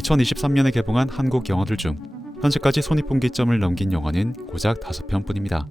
2023년에 개봉한 한국 영화들 중 현재까지 손익분기점을 넘긴 영화는 고작 5편뿐입니다.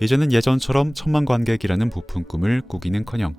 이제는 예전처럼 천만 관객이라는 부푼 꿈을 꾸기는커녕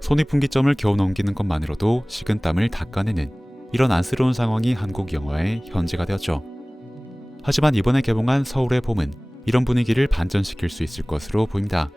손익분기점을 겨우 넘기는 것만으로도 식은땀을 닦아내는 이런 안쓰러운 상황이 한국 영화의 현재가 되었죠. 하지만 이번에 개봉한 서울의 봄은 이런 분위기를 반전시킬 수 있을 것으로 보입니다.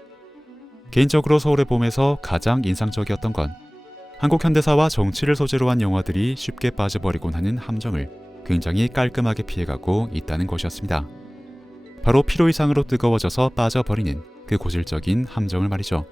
개인적으로 서울의 봄에서 가장 인상적이었던 건 한국 현대사와 정치를 소재로 한 영화들이 쉽게 빠져버리곤 하는 함정을 굉장히 깔끔하게 피해가고 있다는 것이었습니다. 바로 필요 이상으로 뜨거워져서 빠져버리는 그 고질적인 함정을 말이죠.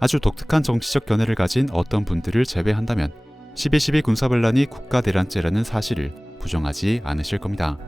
아주 독특한 정치적 견해를 가진 어떤 분들을 제외한다면 12.12 군사반란이 국가 대란죄라는 사실을 부정하지 않으실 겁니다.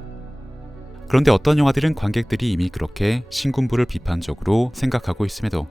그런데 어떤 영화들은 관객들이 이미 그렇게 신군부를 비판적으로 생각하고 있음에도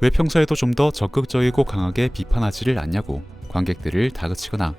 왜 평소에도 좀 더 적극적이고 강하게 비판하지를 않냐고 관객들을 다그치거나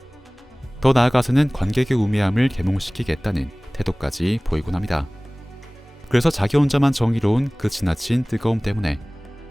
더 나아가서는 관객의 우매함을 계몽시키겠다는 태도까지 보이곤 합니다. 그래서 자기 혼자만 정의로운 그 지나친 뜨거움 때문에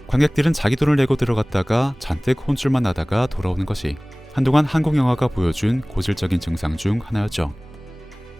관객들은 자기 돈을 내고 들어갔다가 잔뜩 혼쭐만 나다가 돌아오는 것이 한동안 한국 영화가 보여준 고질적인 증상 중 하나였죠.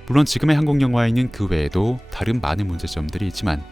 물론 지금의 한국 영화에는 그 외에도 다른 많은 문제점들이 있지만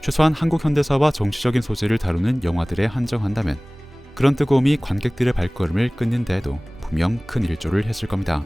최소한 한국 현대사와 정치적인 소재를 다루는 영화들에 한정한다면 그런 뜨거움이 관객들의 발걸음을 끊는 데에도 분명 큰 일조를 했을 겁니다.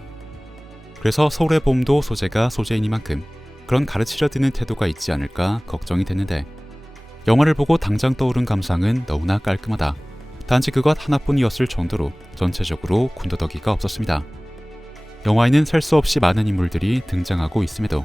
그래서 서울의 봄도 소재가 소재이니만큼 그런 가르치려 드는 태도가 있지 않을까 걱정이 됐는데 영화를 보고 당장 떠오른 감상은 너무나 깔끔하다. 단지 그것 하나뿐이었을 정도로 전체적으로 군더더기가 없었습니다. 영화에는 셀 수 없이 많은 인물들이 등장하고 있음에도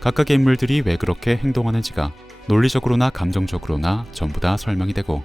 각각의 인물들이 왜 그렇게 행동하는지가 논리적으로나 감정적으로나 전부 다 설명이 되고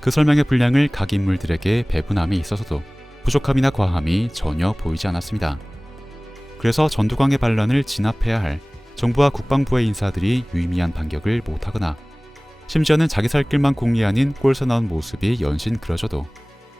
그 설명의 분량을 각 인물들에게 배분함이 있어서도 부족함이나 과함이 전혀 보이지 않았습니다. 그래서 전두광의 반란을 진압해야 할 정부와 국방부의 인사들이 유의미한 반격을 못하거나 심지어는 자기 살 길만 공리하는 꼴사 나온 모습이 연신 그려져도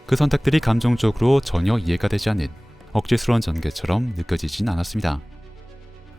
그 선택들이 감정적으로 전혀 이해가 되지 않는 억지스러운 전개처럼 느껴지진 않았습니다.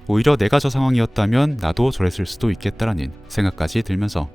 오히려 내가 저 상황이었다면 나도 저랬을 수도 있겠다라는 생각까지 들면서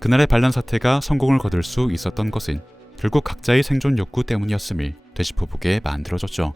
그날의 반란 사태가 성공을 거둘 수 있었던 것은 결국 각자의 생존 욕구 때문이었음을 되짚어보게 만들어졌죠.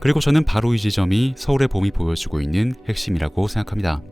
그리고 저는 바로 이 지점이 서울의 봄이 보여주고 있는 핵심이라고 생각합니다.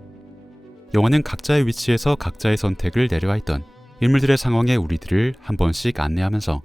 영화는 각자의 위치에서 각자의 선택을 내려와 있던 인물들의 상황에 우리들을 한 번씩 안내하면서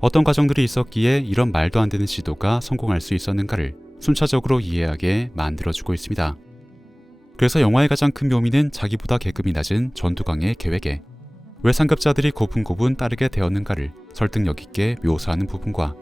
어떤 과정들이 있었기에 이런 말도 안 되는 시도가 성공할 수 있었는가를 순차적으로 이해하게 만들어주고 있습니다. 그래서 영화의 가장 큰 묘미는 자기보다 계급이 낮은 전두광의 계획에 왜 상급자들이 고분고분 따르게 되었는가를 설득력 있게 묘사하는 부분과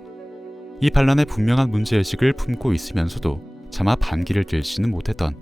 이 반란의 분명한 문제의식을 품고 있으면서도 차마 반기를 들지는 못했던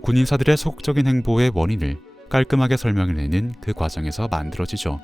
군인사들의 소극적인 행보의 원인을 깔끔하게 설명해내는 그 과정에서 만들어지죠.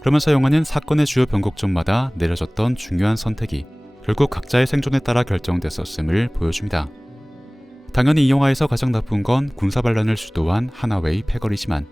그러면서 영화는 사건의 주요 변곡점마다 내려졌던 중요한 선택이 결국 각자의 생존에 따라 결정됐었음을 보여줍니다. 당연히 이 영화에서 가장 나쁜 건 군사반란을 주도한 하나웨이 패거리지만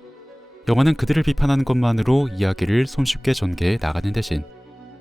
영화는 그들을 비판하는 것만으로 이야기를 손쉽게 전개해 나가는 대신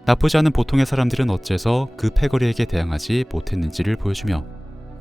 나쁘지 않은 보통의 사람들은 어째서 그 패거리에게 대항하지 못했는지를 보여주며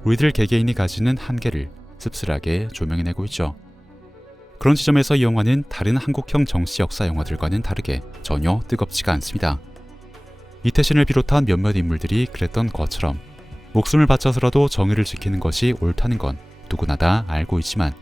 우리들 개개인이 가지는 한계를 씁쓸하게 조명해내고 있죠. 그런 지점에서 이 영화는 다른 한국형 정치 역사 영화들과는 다르게 전혀 뜨겁지가 않습니다. 이태신을 비롯한 몇몇 인물들이 그랬던 것처럼 목숨을 바쳐서라도 정의를 지키는 것이 옳다는 건 누구나 다 알고 있지만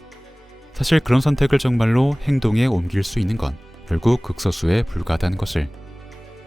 사실 그런 선택을 정말로 행동에 옮길 수 있는 건 결국 극소수에 불과하다는 것을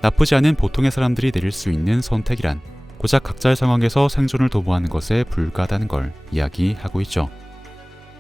나쁘지 않은 보통의 사람들이 내릴 수 있는 선택이란 고작 각자의 상황에서 생존을 도모하는 것에 불과하다는 걸 이야기하고 있죠.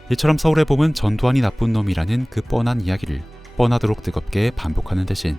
이처럼 서울의 봄은 전두환이 나쁜 놈이라는 그 뻔한 이야기를 뻔하도록 뜨겁게 반복하는 대신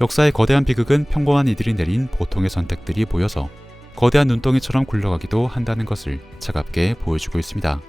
역사의 거대한 비극은 평범한 이들이 내린 보통의 선택들이 보여서 거대한 눈덩이처럼 굴러가기도 한다는 것을 차갑게 보여주고 있습니다.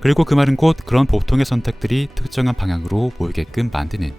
그리고 그 말은 곧 그런 보통의 선택들이 특정한 방향으로 보이게끔 만드는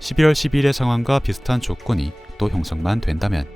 12월 12일의 상황과 비슷한 조건이 또 형성만 된다면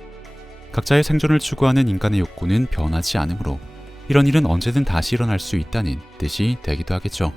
각자의 생존을 추구하는 인간의 욕구는 변하지 않으므로 이런 일은 언제든 다시 일어날 수 있다는 뜻이 되기도 하겠죠.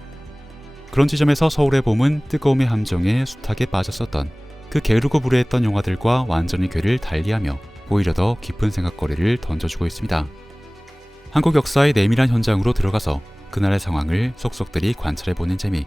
그런 지점에서 서울의 봄은 뜨거움의 함정에 숱하게 빠졌었던 그 게으르고 무례했던 영화들과 완전히 궤를 달리하며 오히려 더 깊은 생각거리를 던져주고 있습니다. 한국 역사의 내밀한 현장으로 들어가서 그날의 상황을 속속들이 관찰해보는 재미.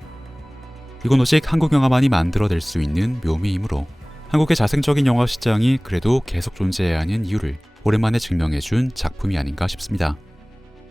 이건 오직 한국 영화만이 만들어낼 수 있는 묘미이므로 한국의 자생적인 영화 시장이 그래도 계속 존재해야 하는 이유를 오랜만에 증명해준 작품이 아닌가 싶습니다.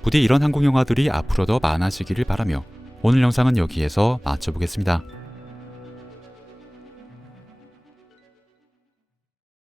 부디 이런 한국 영화들이 앞으로 더 많아지기를 바라며 오늘 영상은 여기에서 마쳐보겠습니다.